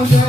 Oh,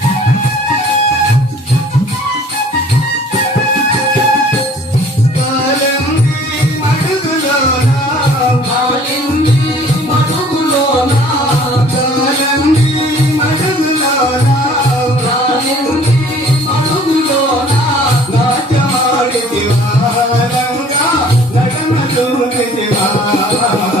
Baba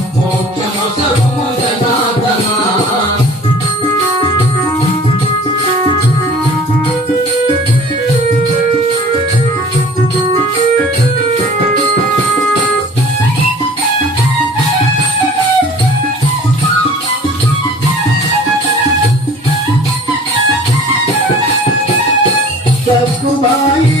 Goodbye.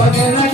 पकड़ना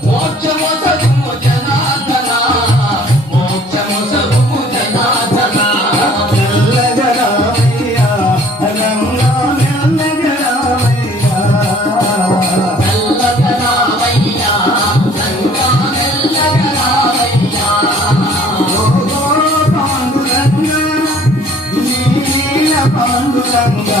పాండురంగా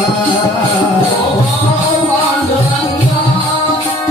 పాండురంగా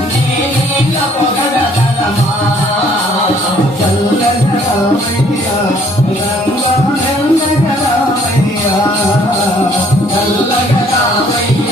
నీల పొగడతలమా చల్లరామయ్య రంగ రంగ రామయ్య చల్లగ రామయ్య